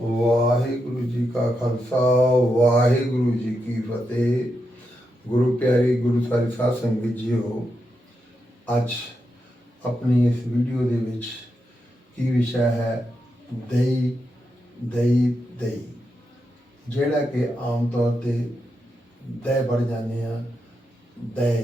ਵਾਹਿਗੁਰੂ ਜੀ ਕਾ ਖਾਲਸਾ, ਵਾਹਿਗੁਰੂ ਜੀ ਕੀ ਫਤਿਹ। ਗੁਰੂ ਪਿਆਰੀ, ਗੁਰੂ ਸਾਰੀ ਸਾਧ ਸੰਗਤ ਜੀਓ, ਅੱਜ ਆਪਣੀ ਇਸ ਵੀਡੀਓ ਦੇ ਵਿੱਚ ਕੀ ਵਿਸ਼ਾ ਹੈ? ਦਈ ਦਈ ਦਈ ਜਿਹੜਾ ਕਿ ਆਮ ਤੌਰ ਤੇ ਦੈ ਬੜ ਜਾਂਦੇ ਆ ਦੈ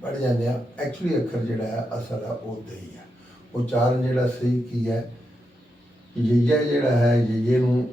ਬੜ ਜਾਂਦੇ ਆ। ਐਕਚੁਅਲੀ ਅੱਖਰ ਜਿਹੜਾ ਹੈ ਅਸਲ ਆ, ਉਹ ਦਈ ਹੈ ਉਚਾਰਨ ਜਿਹੜਾ ਸਹੀ ਕੀ ਹੈ? ਯਈਆ ਜਿਹੜਾ ਹੈ ਯਈਏ ਨੂੰ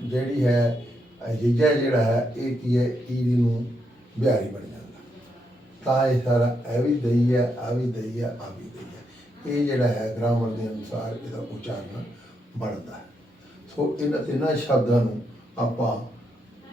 ਜਿਹੜੀ ਹੈ ਯਈਆ ਜਿਹੜਾ ਹੈ, ਇਹ ਕੀ ਹੈ ਈਦੀ ਨੂੰ ਬਿਹਾਰੀ ਬਣ ਜਾਂਦਾ। ਤਾਂ ਇਹ ਸਾਰਾ ਇਹ ਵੀ ਦਈ ਹੈ ਆ ਵੀ ਦਈ ਹੈ ਆ ਵੀ ਦਈ ਹੈ। ਇਹ ਜਿਹੜਾ ਹੈ, ਗ੍ਰਾਮਰ ਦੇ ਅਨੁਸਾਰ ਇਹਦਾ ਉਚਾਰਨ ਬਣਦਾ ਹੈ। ਸੋ ਇਹਨਾਂ ਤਿੰਨਾਂ ਸ਼ਬਦਾਂ ਨੂੰ ਆਪਾਂ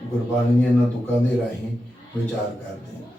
ਗੁਰਬਾਣੀ ਇਹਨਾਂ ਤੁਕਾਂ ਦੇ ਰਾਹੀਂ ਵਿਚਾਰ ਕਰਦੇ ਹਾਂ।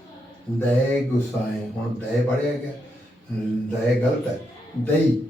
ਦੈ ਗੁਸਾਏ, ਹੁਣ ਦੈ ਪੜਿਆ ਗਿਆ ਦੈ ਗਲਤ ਹੈ। ਦਈ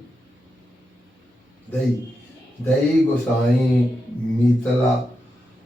ਦਈ। ਦਈ ਗੁਸਾਈ, ਮੀਤਲਾ,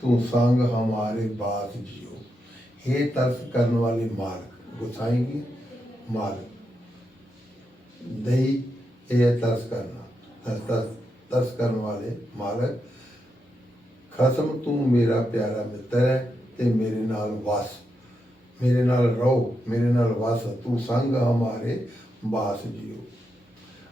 ਤੂੰ ਸੰਗ ਹਮਾਰੇ ਬਾਤ ਜਿਓ। हे ਤਰਸ ਕਰਨ ਵਾਲੇ ਮਾਲਕ, ਗੁਸਾਈ ਕੀ? ਮਾਲਕ। ਦਈ, ਇਹ ਤਰਸ ਕਰਨਾ। ਤਰਸ ਤਰਸ ਕਰਨ ਵਾਲੇ ਮਾਲਕ, ਖਸਮ ਤੂੰ ਮੇਰਾ ਪਿਆਰਾ ਮਿੱਤਰ ਹੈ ਤੇ ਮੇਰੇ ਨਾਲ ਵਸ। ਮੇਰੇ ਨਾਲ ਰਹੋ, ਮੇਰੇ ਨਾਲ ਵਸ, ਤੂੰ ਸੰਗ ਹਮਾਰੇ ਬਾਸ ਜਿਓ।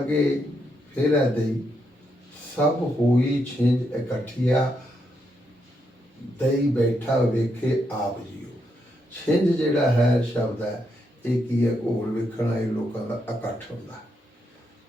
ਅੱਗੇ ਫਿਰ ਹੈ ਦਈ ਸਭ ਹੋਈ ਛਿੰਝ ਇਕੱਠੀਆ, ਦਈ ਬੈਠਾ ਵੇਖੇ ਆਪ ਜੀਓ। ਛਿੰਝ ਜਿਹੜਾ ਹੈ ਸ਼ਬਦ ਹੈ, ਇਹ ਕੀ ਹੈ? ਘੋਲ ਵੇਖਣ ਆਏ ਲੋਕਾਂ ਦਾ ਇਕੱਠ ਹੁੰਦਾ।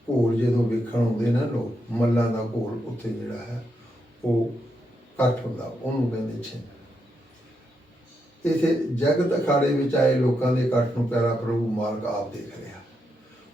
ਘੋਲ ਜਦੋਂ ਵੇਖਣ ਆਉਂਦੇ ਨਾ ਲੋਕ, ਮੱਲਾਂ ਦਾ ਘੋਲ ਉੱਥੇ ਜਿਹੜਾ ਹੈ, ਉਹ ਇਕੱਠ ਹੁੰਦਾ, ਉਹਨੂੰ ਕਹਿੰਦੇ ਛਿੰਝ। ਇਸੇ ਜਗਤ ਅਖਾੜੇ ਵਿੱਚ ਆਏ ਲੋਕਾਂ ਦੇ ਇਕੱਠ ਨੂੰ ਪਿਆਰਾ ਪ੍ਰਭੂ ਮਾਲਕ ਆਪ ਦੇਖ ਰਿਹਾ।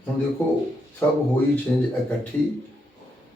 ਹੁਣ ਦੇਖੋ, ਸਭ ਹੋਈ ਛਿੰਝ ਇਕੱਠੀ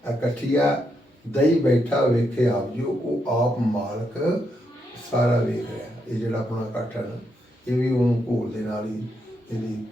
ਇਕੱਠੀਆ ਦਈ ਬੈਠਾ ਵੇਖੇ ਆਪ ਜੀ, ਉਹ ਆਪ ਮਾਲਕ ਸਾਰਾ ਵੇਖ ਰਿਹਾ। ਇਹ ਜਿਹੜਾ ਆਪਣਾ ਇਕੱਠ ਹੈ ਨਾ, ਇਹ ਵੀ ਉਹਨੂੰ ਘੋਲ ਦੇ ਨਾਲ ਹੀ ਇਹਦੀ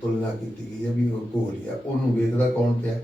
ਤੁਲਨਾ ਕੀਤੀ ਗਈ ਹੈ ਵੀ ਉਹ ਘੋਲ ਹੀ ਆ। ਉਹਨੂੰ ਵੇਖਦਾ ਕੌਣ ਪਿਆ?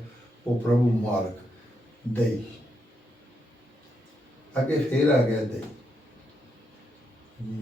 ਉਹ ਪ੍ਰਭੂ ਮਾਲਕ ਦਈ ਅੱਗੇ ਫੇਰ ਆ ਗਿਆ ਦਈ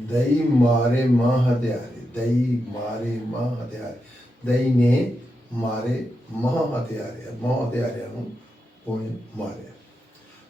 ਦਈ ਮਾਰੇ ਮਾਂ ਹਥਿਆਰੇ ਦਈ ਮਾਰੇ ਮਾਂ ਹਥਿਆਰੇ। ਦਈ ਨੇ ਮਾਰੇ ਮਾਂ ਹਥਿਆਰਿਆਂ ਮਾਂ ਹਥਿਆਰਿਆਂ ਨੂੰ ਉਹਨੇ ਮਾਰਿਆ।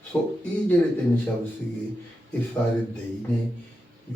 ਸੋ ਇਹ ਜਿਹੜੇ ਤਿੰਨ ਸ਼ਬਦ ਸੀਗੇ, ਇਹ ਸਾਰੇ ਦਈ ਨੇ।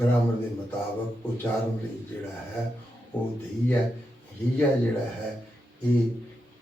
ਗ੍ਰਾਮਰ ਦੇ ਮੁਤਾਬਕ ਉਚਾਰਨ ਲਈ ਜਿਹੜਾ ਹੈ, ਉਹ ਦਈ ਹੈ, ਹੀਆ ਜਿਹੜਾ ਹੈ, ਇਹ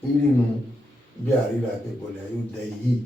ਈੜੀ ਨੂੰ ਬਿਹਾਰੀ ਲਾ ਕੇ ਬੋਲਿਆ, ਇਹ ਦਈ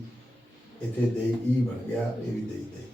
ਇੱਥੇ ਦਈ ਈ ਬਣ ਗਿਆ, ਇਹ ਵੀ ਦਈ ਦਈ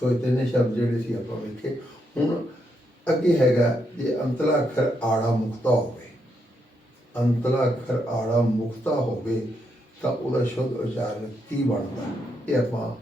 ਸੋ ਇਹ ਤਿੰਨ ਸ਼ਬਦ ਜਿਹੜੇ ਸੀ ਆਪਾਂ ਵੇਖੇ। ਹੁਣ ਅੱਗੇ ਹੈਗਾ, ਜੇ ਅੰਤਲਾ ਅੱਖਰ ਆੜਾ ਮੁਕਤਾ ਹੋਵੇ ਅੰਤਲਾ ਅੱਖਰ ਆੜਾ ਮੁਕਤਾ ਹੋਵੇ, ਤਾਂ ਉਹਦਾ ਸ਼ੁੱਧ ਉਚਾਰਨ ਕੀ ਬਣਦਾ? ਇਹ ਆਪਾਂ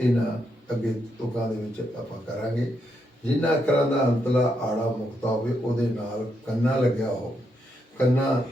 ਇਹਨਾਂ ਅੱਗੇ ਤੁਕਾਂ ਦੇ ਵਿੱਚ ਆਪਾਂ ਕਰਾਂਗੇ। ਜਿਨ੍ਹਾਂ ਅੱਖਰਾਂ ਦਾ ਅੰਤਲਾ ਆੜਾ ਮੁਕਤਾ ਹੋਵੇ, ਉਹਦੇ ਨਾਲ ਕੰਨਾ ਲੱਗਿਆ ਹੋ ਕੰਨਾ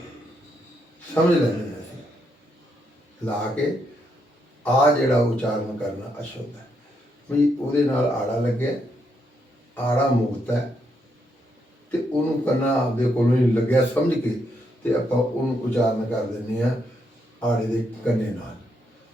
ਸਮਝ ਲੈਣੇ ਅਸੀਂ। ਲਾ ਕੇ ਆ ਜਿਹੜਾ ਉਚਾਰਨ ਕਰਨਾ ਅਸ਼ੁੱਧ ਹੈ। ਵੀ ਉਹਦੇ ਨਾਲ ਆੜਾ ਲੱਗਿਆ, ਆੜਾ ਮੁਕਤ ਹੈ, ਤੇ ਉਹਨੂੰ ਕੰਨਾ ਆਪਦੇ ਕੋਲੋਂ ਹੀ ਲੱਗਿਆ, ਸਮਝ ਕੇ ਤੇ ਆਪਾਂ ਉਹਨੂੰ ਉਚਾਰਨ ਕਰ ਦਿੰਦੇ ਆ ਆੜੇ ਦੇ ਕੰਨੇ ਨਾਲ।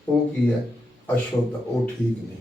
ਉਹ ਕੀ ਹੈ? ਅਸ਼ੁੱਧ, ਉਹ ਠੀਕ ਨਹੀਂ।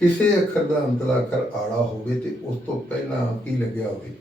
ਕਿਸੇ ਅੱਖਰ ਦਾ ਅੰਤਲਾ ਕਰ ਆੜਾ ਹੋਵੇ ਤੇ ਉਸ ਤੋਂ ਪਹਿਲਾਂ ਕੀ ਲੱਗਿਆ ਹੋਵੇ?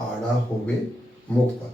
ਆੜਾ ਹੋਵੇ ਮੁਕਤਾ।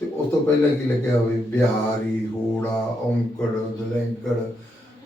ਤੇ ਉਸ ਤੋਂ ਪਹਿਲਾਂ ਕੀ ਲੱਗਿਆ ਹੋਵੇ? ਬਿਹਾਰੀ, ਹੋੜਾ, ਔਂਕੜ, ਦਲੈਂਕੜ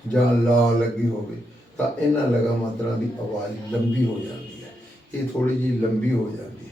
ਜਾਂ ਲਾ ਲੱਗੀ ਹੋਵੇ, ਤਾਂ ਇਹਨਾਂ ਲਗਾ ਮਾਤਰਾ ਦੀ ਆਵਾਜ਼ ਲੰਬੀ ਹੋ ਜਾਂਦੀ ਹੈ। ਇਹ ਥੋੜੀ ਜੀ ਲੰਬੀ ਹੋ ਜਾਂਦੀ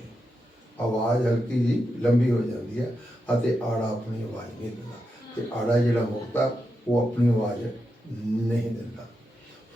ਆਵਾਜ਼ ਹਲਕੀ ਜੀ ਲੰਬੀ ਹੋ ਜਾਂਦੀ ਹੈ ਅਤੇ ਆੜਾ ਆਪਣੀ ਆਵਾਜ਼ ਨਹੀਂ ਦਿੰਦਾ। ਤੇ ਆੜਾ ਜਿਹੜਾ ਮੁਕਤਾ ਉਹ ਆਪਣੀ ਆਵਾਜ਼ ਨਹੀਂ ਦਿੰਦਾ।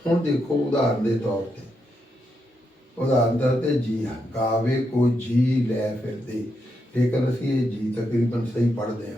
ਹੁਣ ਦੇਖੋ ਉਦਾਹਰਨ ਦੇ ਤੌਰ ਤੇ। ਉਦਾਹਰਨ ਦਾ ਤੌਰ ਤੇ ਜੀ ਗਾਵੇ ਕੋ ਜੀ ਲੈ ਫਿਰਦੇ। ਲੇਕਿਨ ਅਸੀਂ ਇਹ ਜੀ ਤਕਰੀਬਨ ਸਹੀ ਪੜ੍ਹਦੇ ਹਾਂ।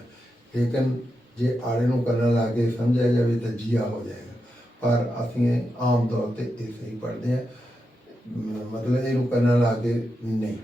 ਲੇਕਿਨ ਜੇ ਆੜੇ ਨੂੰ ਕਰਨ ਲਾ ਕੇ ਸਮਝਿਆ ਜਾਵੇ ਤਾਂ ਜੀਆ ਹੋ ਜਾਏਗਾ। ਪਰ ਅਸੀਂ ਇਹ ਆਮ ਤੌਰ ਤੇ ਇਹ ਸਹੀ ਪੜ੍ਹਦੇ ਹਾਂ। ਮਤਲਬ ਇਹਨੂੰ ਕਰਨ ਲਾ ਕੇ ਨਹੀਂ।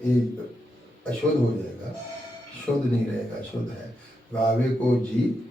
ਇਹ ਅਸ਼ੁੱਧ ਹੋ ਜਾਏਗਾ, ਸ਼ੁੱਧ ਨਹੀਂ ਰਹੇਗਾ ਸ਼ੁੱਧ ਹੈ। ਗਾਵੇ ਕੋ ਜੀ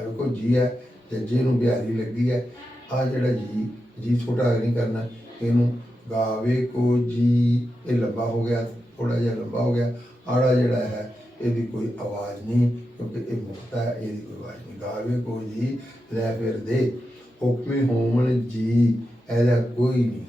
ਅਰ ਕੋ ਜੀ ਹੈ, ਤੇ ਜੇ ਨੂੰ ਬਿਹਾਰੀ ਲੱਗੀ ਹੈ ਆ ਜਿਹੜਾ ਜੀ ਜੀ ਛੋਟਾ ਨਹੀਂ ਕਰਨਾ, ਇਹਨੂੰ ਗਾਵੇ ਕੋ ਜੀ, ਇਹ ਲੰਬਾ ਹੋ ਗਿਆ ਥੋੜਾ ਜਿਹਾ ਲੰਬਾ ਹੋ ਗਿਆ, ਆੜਾ ਜਿਹੜਾ ਹੈ, ਇਹਦੀ ਕੋਈ ਆਵਾਜ਼ ਨਹੀਂ, ਕਿਉਂਕਿ ਇਹ ਮੁਕਤਾ ਹੈ, ਇਹਦੀ ਕੋਈ ਆਵਾਜ਼ ਨਹੀਂ। ਗਾਵੇ ਕੋ ਜੀ, ਲੈ ਫਿਰ ਦੇ, ਹੁਕਮੇ ਹੋਮਣ ਜੀ, ਇਹਦਾ ਕੋਈ ਨਹੀਂ।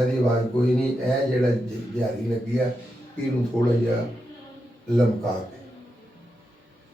ਇਹਦੀ ਆਵਾਜ਼ ਕੋਈ ਨਹੀਂ, ਇਹ ਜਿਹੜਾ ਜ- ਬਿਹਾਰੀ ਲੱਗੀ ਹੈ ਇਹਨੂੰ ਥੋੜਾ ਜਿਹਾ ਲਮਕਾ ਕੇ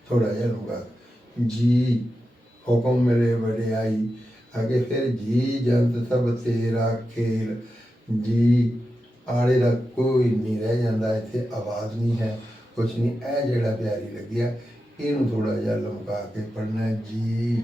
ਥੋੜਾ ਜਿਹਾ ਲਮਕਾ ਕੇ। ਜੀ, ਹੁਕਮ ਮੇਰੇ ਵਡਿਆਈ ਅੱਗੇ ਫਿਰ ਜੀ, ਜੰਤ ਸਭ ਤੇਰਾ ਖੇਲ। ਜੀ, ਆਲੇ ਦਾ ਕੋਈ ਨਹੀਂ ਰਹਿ ਜਾਂਦਾ, ਇੱਥੇ ਆਵਾਜ਼ ਨਹੀਂ ਹੈ, ਕੁਛ ਨਹੀਂ। ਇਹ ਜਿਹੜਾ ਪਿਆਰੀ ਲੱਗਿਆ ਇਹਨੂੰ ਥੋੜਾ ਜਿਹਾ ਲਮਕਾ ਕੇ ਪੜਨਾ ਜੀ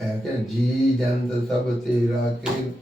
ਐ ਕਿ ਜੀ, ਜੰਤ ਸਭ ਤੇਰਾ ਖੇਲ।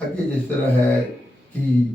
ਅੱਗੇ ਜਿਸ ਤਰ੍ਹਾਂ ਹੈ ਕਿ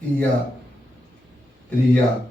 ਤੀਆ ਤ੍ਰਿਆ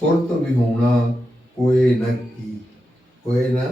ਸੁਰਤ ਵਿਹੂਣਾ ਕੋਏ ਨਾ ਕੀ, ਕੋਏ ਨਾ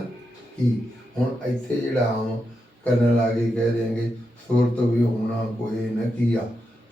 ਕੀ। ਹੁਣ ਇੱਥੇ ਜਿਹੜਾ ਆਮ ਕਰਨ ਲੱਗੇ ਕਹਿ ਦੇਣਗੇ ਸੁਰਤ ਵਿਹੂਣਾ ਕੋਏ ਨਾ ਕੀਆ।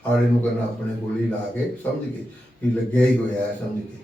ਆੜੇ ਨੂੰ ਕਰਨਾ ਆਪਣੇ ਕੋਲ ਹੀ ਲਾ ਕੇ ਸਮਝ ਕੇ, ਵੀ ਲੱਗਿਆ ਹੀ ਹੋਇਆ ਹੈ ਸਮਝ ਕੇ।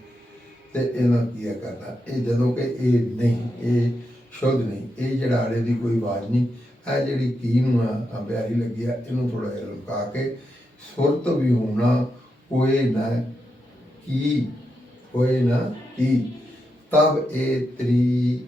ਤੇ ਇਹਨਾਂ ਕੀ ਕਰਨਾ? ਇਹ ਜਦੋਂ ਕਿ ਇਹ ਨਹੀਂ, ਇਹ ਸ਼ੁੱਧ ਨਹੀਂ, ਇਹ ਜਿਹੜਾ ਆੜੇ ਦੀ ਕੋਈ ਆਵਾਜ਼ ਨਹੀਂ, ਇਹ ਜਿਹੜੀ ਕੀ ਨੂੰ ਆ ਆ ਪਿਆਰੀ ਲੱਗੀ ਆ, ਇਹਨੂੰ ਥੋੜਾ ਜਿਹਾ ਲੁਕਾ ਕੇ, ਸੁਰਤ ਵੀ ਹੋਣਾ ਕੋਏ ਨਾ ਕੀ ਕੋਏ ਨਾ ਕੀ? ਤਬ ਏ ਤਰੀ,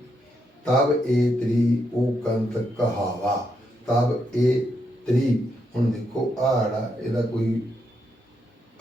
ਤਬ ਏ ਤਰੀ ਉਹ ਕੰਤ ਕਹਾਵਾ। ਤਬ ਏ ਤਰੀ। ਹੁਣ ਦੇਖੋ ਆੜਾ ਇਹਦਾ ਕੋਈ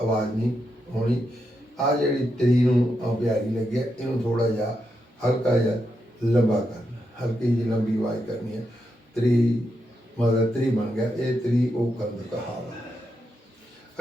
ਆਵਾਜ਼ ਨਹੀਂ ਹੋਣੀ। ਆ ਜਿਹੜੀ ਤਰੀ ਨੂੰ ਆ ਪਿਆਰੀ ਲੱਗਿਆ ਇਹਨੂੰ ਥੋੜਾ ਜਿਹਾ ਹਲਕਾ ਜਿਹਾ ਲੰਬਾ ਕਰਨਾ। ਹਲਕੀ ਜਿਹੀ ਲੰਬੀ ਆਵਾਜ਼ ਕਰਨੀ ਹੈ ਤਰੀ ਮਤਲਬ ਤਰੀ ਬਣ ਗਿਆ। ਇਹ ਤਰੀ ਉਹ ਕੰਦ ਕਹਾਵਾ।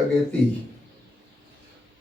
ਅੱਗੇ ਤੀ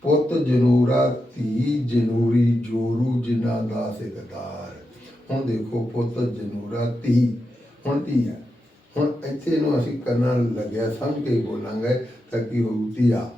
ਪੁੱਤ ਜਨੂਰਾ, ਧੀ ਜਨੂਰੀ, ਜੋਰੂ ਜਿਨ੍ਹਾਂ ਦਾ ਸਿਕਦਾਰ ਹੁਣ ਦੇਖੋ ਪੁੱਤ ਜਨੂਰਾ, ਧੀ, ਹੁਣ ਧੀ ਹੈ। ਹੁਣ ਇੱਥੇ ਨੂੰ ਅਸੀਂ ਕਰਨ ਲੱਗਿਆ, ਸਮਝ ਕੇ ਬੋਲਾਂਗੇ ਤਾਂ ਕੀ ਹੋਊ, ਧੀਆ।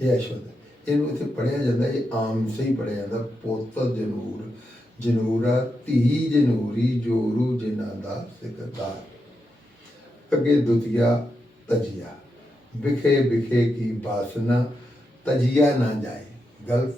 ਇਹ ਅਸ਼ਬਦ ਇਹਨੂੰ ਇੱਥੇ ਪੜਿਆ ਜਾਂਦਾ, ਇਹ ਆਮ ਸਹੀ ਪੜਿਆ ਜਾਂਦਾ, ਪੁੱਤ ਜਨੂਰ। ਜਨੂਰਾ, ਧੀ ਜਨੂਰੀ, ਜੋਰੂ ਜਿਨ੍ਹਾਂ ਦਾ ਸਿਕਦਾਰ ਅੱਗੇ ਦੁਤੀਆ ਤਜੀਆ। ਵਿਖੇ ਵਿਖੇ ਕੀ ਬਾਸਨਾ ਤਜੀਆ ਨਾ ਜਾਏ। ਗਲਤ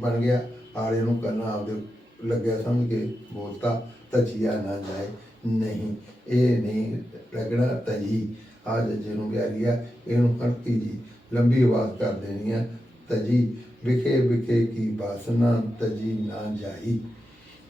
ਬਣ ਗਿਆ। ਆਲੇ ਨੂੰ ਕਰਨਾ ਆਪਦੇ ਲੱਗਿਆ ਸਮਝ ਕੇ ਬੋਲਤਾ, ਤਜੀਆ ਨਾ ਜਾਏ। ਨਹੀਂ, ਇਹ ਨਹੀਂ ਲੱਗਣਾ ਤਜੀ। ਆਜ ਜਿਹਨੂੰ ਪਿਆਰੀ ਆ ਇਹਨੂੰ ਹਲਕੀ ਜੀ ਲੰਬੀ ਆਵਾਜ਼ ਕਰ ਦੇਣੀ ਆ। ਤਜੀ, ਵਿਖੇ ਵਿਖੇ ਕੀ ਬਾਸਨਾ ਤਜੀ ਨਾ ਜਾਈ।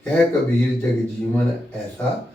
ਕਹਿ ਕਬੀਰ ਜਗ ਜੀਵਨ ਐਸਾ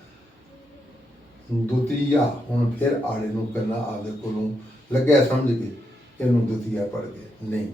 ਦੁਤੀਆ। ਹੁਣ ਫਿਰ ਆਲੇ ਨੂੰ ਕਰਨਾ ਆਪਦੇ ਕੋਲੋਂ ਲੱਗਿਆ ਸਮਝ ਕੇ ਇਹਨੂੰ ਦੁਤੀਆ ਪੜ ਗਿਆ। ਨਹੀਂ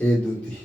ਇਹ ਦੁਤੀ।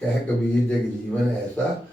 ਕਹਿ ਕਬੀਰ ਜਗ ਜੀਵਨ ਐਸਾ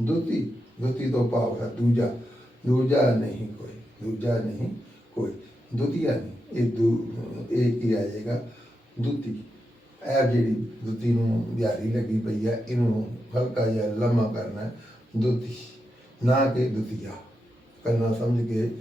ਦੁਤੀ। ਦੁਤੀ ਤੋਂ ਭਾਵ ਹੈ ਦੂਜਾ। ਦੂਜਾ ਨਹੀਂ ਕੋਈ। ਦੂਜਾ ਨਹੀਂ ਕੋਈ। ਦੁਤੀਆ ਨਹੀਂ। ਇਹ ਦੂ ਇਹ ਕੀ ਆ ਜਾਏਗਾ? ਦੁਤੀ। ਇਹ ਜਿਹੜੀ ਦੁਤੀ ਨੂੰ ਦਿਹਾੜੀ ਲੱਗੀ ਪਈ ਹੈ ਇਹਨੂੰ ਹਲਕਾ ਜਿਹਾ ਲੰਮਾ ਕਰਨਾ ਹੈ, ਦੁਤੀ। ਨਾ ਕਿ ਦੁਤੀਆ। ਕਰਨਾ ਸਮਝ ਕੇ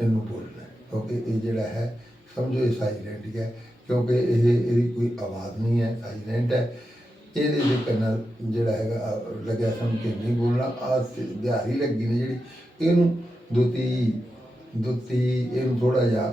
ਇਹਨੂੰ ਬੋਲਣਾ ਹੈ। ਕਿਉਂਕਿ ਇਹ ਜਿਹੜਾ ਹੈ ਸਮਝੋ ਇਹ ਸਾਇਲੈਂਟ ਹੀ ਹੈ, ਕਿਉਂਕਿ ਇਹ, ਇਹਦੀ ਕੋਈ ਆਵਾਜ਼ ਨਹੀਂ ਹੈ ਸਾਇਲੈਂਟ ਹੈ। ਇਹਦੇ ਦੇ ਕੰਨਾਂ ਜਿਹੜਾ ਹੈਗਾ ਲੱਗਿਆ ਸਮਝ ਕੇ ਨਹੀਂ ਬੋਲਣਾ ਆ ਦਿਹਾੜੀ ਲੱਗੀ ਨੇ ਜਿਹੜੀ, ਇਹਨੂੰ ਦੁਤੀ ਦੁਤੀ, ਇਹਨੂੰ ਥੋੜਾ ਜਿਹਾ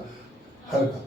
ਹਲਕਾ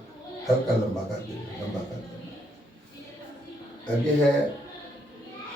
ਹਲਕਾ ਲੰਬਾ ਕਰ ਦੇ, ਲੰਬਾ ਕਰ ਦੇ। ਅੱਗੇ ਹੈ,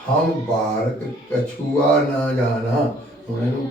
ਹਮ ਬਾਰਕ ਕਛੂਆ ਨਾ ਜਾਣਾ। ਹੁਣ ਇਹਨੂੰ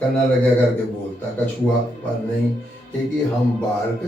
ਕੰਨਾਂ ਲੱਗਿਆ ਕਰਕੇ ਬੋਲਤਾ ਕਛੂਆ, ਪਰ ਨਹੀਂ, ਇਹ ਕਿ ਹਮ ਬਾਰਕ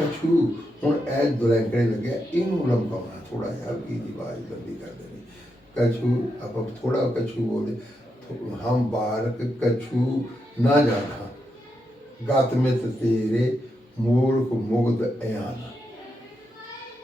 ਕਛੂ, ਹੁਣ ਇਹ ਦੁਲੈਂਕੜੇ ਲੱਗਿਆ, ਇਹਨੂੰ ਲਮਕਾਉਣਾ ਥੋੜਾ ਜਿਹਾ, ਹਲਕੀ ਦੀ ਆਵਾਜ਼ ਲੰਬੀ ਕਰ ਦੇਣੀ। ਕਛੂ, ਆਪਾਂ ਥੋੜਾ ਕਛੂ ਬੋਲਦੇ ਹਮ ਬਾਰਕ ਕਛੂ ਨਾ ਜਾਣਾ। ਗਤ ਮਿਤ ਤੇਰੇ, ਮੂਰਖ ਮੁਗਧ ਅਯਾਨ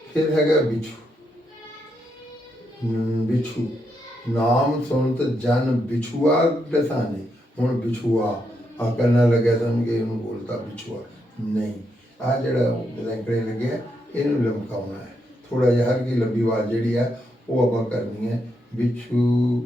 ਫਿਰ ਹੈਗਾ ਬਿਛੂ। ਬਿਛੂ। ਨਾਮ ਸੁਣ ਤੇ ਜਨ ਬਿਛੂਆ ਦਸਾਨੇ ਹੁਣ ਬਿਛੂਆ ਆ ਕਰਨਾ ਲੱਗਿਆ ਤਾਂ ਕਿ ਇਹਨੂੰ ਬੋਲਤਾ ਬਿਛੂਆ। ਨਹੀਂ ਆ ਜਿਹੜਾ ਲੈਂਕੜੇ ਲੱਗਿਆ ਇਹਨੂੰ ਲਮਕਾਉਣਾ ਹੈ। ਥੋੜਾ ਜਿਹਾ ਹਲਕੀ ਲੰਬੀ ਆਵਾਜ਼ ਜਿਹੜੀ ਆ, ਉਹ ਆਪਾਂ ਕਰਨੀ ਹੈ। ਵਿਛੂ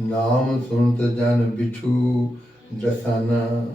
ਨਾਮ ਸੁਣਤ ਜਨ ਵਿਛੂ ਦਸਾਨਾ।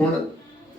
ਹੁਣ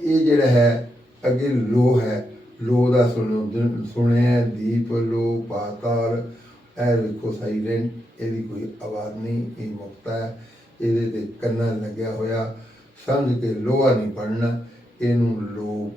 ਇਹ ਜਿਹੜਾ ਹੈ, ਅੱਗੇ ਲੋ ਹੈ। ਲੋ ਦਾ ਸੁਣੋ ਸੁਣਿਆ ਦੀਪ, ਲੋ, ਪਾਤਾਲ। ਇਹ ਵੇਖੋ ਸਾਇਲੈਂਟ ਇਹਦੀ ਕੋਈ ਆਵਾਜ਼ ਨਹੀਂ, ਇਹ ਮੁਕਤਾ ਹੈ। ਇਹਦੇ ਤੇ ਕੰਨਾਂ ਲੱਗਿਆ ਹੋਇਆ। ਸਮਝ ਕੇ ਲੋਹਾ ਨਹੀਂ ਪੜਨਾ ਇਹਨੂੰ ਲੋ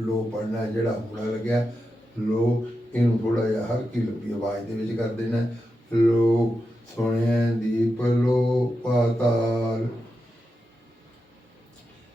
ਲੋ ਪੜਨਾ ਜਿਹੜਾ ਹੂੜਾ ਲੱਗਿਆ, ਲੋ ਇਹਨੂੰ ਥੋੜਾ ਜਿਹਾ ਹਲਕੀ ਲੰਬੀ ਆਵਾਜ਼ ਦੇ ਵਿੱਚ ਕਰ ਦੇਣਾ, ਲੋ ਸੁਣਿਆ ਦੀਪ, ਲੋ ਪਾਤਾਲ।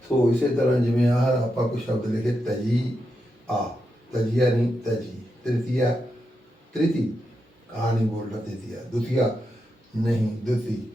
ਸੋ ਇਸੇ ਤਰ੍ਹਾਂ ਜਿਵੇਂ ਆਹ ਆਪਾਂ ਕੋਈ ਸ਼ਬਦ ਲਿਖੇ, ਤਜੀ, ਆ, ਤਜੀਆ ਨਹੀਂ, ਤਜੀ, ਤ੍ਰਿਤੀਆ, ਤ੍ਰਿਤੀ, ਆ ਨਹੀਂ ਬੋਲਣਾ ਤ੍ਰਿਤੀਆ, ਦੁਤੀਆ ਨਹੀਂ, ਦੁਤੀ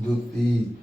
ਦੁਤੀ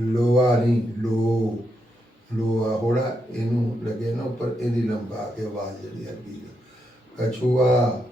ਲੋਆ ਨਹੀਂ, ਲੋ। ਲੋਆ ਹੋੜਾ, ਇਹਨੂੰ ਲੱਗੇ ਨਾ ਉੱਪਰ, ਇਹਦੀ ਲੰਬਾ ਕੇ ਆਵਾਜ਼ ਜਿਹੜੀ ਹੈ ਵੀ ਕਛੂਆ,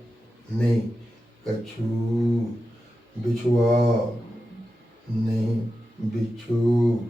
ਨਹੀਂ, ਕਛੂ, ਬਿਛੂਆ, ਨਹੀਂ, ਬਿਛੂ।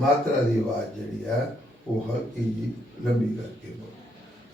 ਮਾਤਰਾ ਦੀ ਆਵਾਜ਼ ਜਿਹੜੀ ਹੈ ਉਹ ਹਲਕੀ ਜੀ ਲੰਬੀ ਕਰਕੇ ਬੋਲ।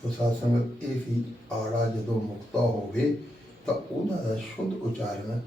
ਤੋ ਸਾਧ ਸੰਗਤ ਇਹ ਸੀ ਆੜਾ ਜਦੋਂ ਮੁਕਤਾ ਹੋਵੇ, ਤਾਂ ਉਹਦਾ ਦਾ ਸ਼ੁੱਧ ਉਚਾਰਨ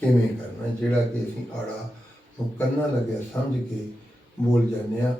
ਕਿਵੇਂ ਕਰਨਾ, ਜਿਹੜਾ ਕਿ ਅਸੀਂ ਆੜਾ ਨੂੰ ਕੰਨਾਂ ਲੱਗਿਆ ਸਮਝ ਕੇ ਬੋਲ ਜਾਂਦੇ ਆ,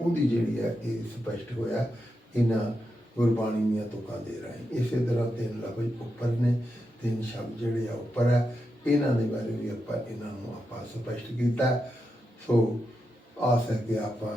ਉਹਦੀ ਜਿਹੜੀ ਆ ਇਹ ਸਪਸ਼ਟ ਹੋਇਆ, ਇਹਨਾਂ ਗੁਰਬਾਣੀ ਦੀਆਂ ਤੁਕਾਂ ਦੇ ਰਾਹੀਂ? ਇਸੇ ਤਰ੍ਹਾਂ ਤਿੰਨ ਲਫ਼ਜ਼ ਉੱਪਰ ਨੇ, ਤਿੰਨ ਸ਼ਬਦ ਜਿਹੜੇ ਆ ਉੱਪਰ ਹੈ ਇਹਨਾਂ ਦੇ ਬਾਰੇ ਵੀ ਆਪਾਂ ਇਹਨਾਂ ਨੂੰ ਆਪਾਂ ਸਪਸ਼ਟ ਕੀਤਾ। ਸੋ ਆਸ ਹੈ ਕਿ ਆਪਾਂ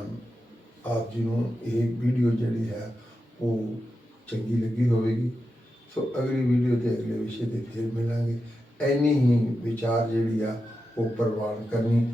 ਆਪ ਜੀ ਨੂੰ ਇਹ ਵੀਡੀਓ ਜਿਹੜੀ ਹੈ, ਉਹ ਚੰਗੀ ਲੱਗੀ ਹੋਵੇਗੀ। ਸੋ ਅਗਲੀ ਵੀਡੀਓ ਤੇ ਅਗਲੇ ਵਿਸ਼ੇ ਤੇ ਫਿਰ ਮਿਲਾਂਗੇ। ਐਨੀ ਹੀ ਵਿਚਾਰ ਜਿਹੜੀ ਆ, ਉਹ ਪ੍ਰਵਾਨ ਕਰਨੀ।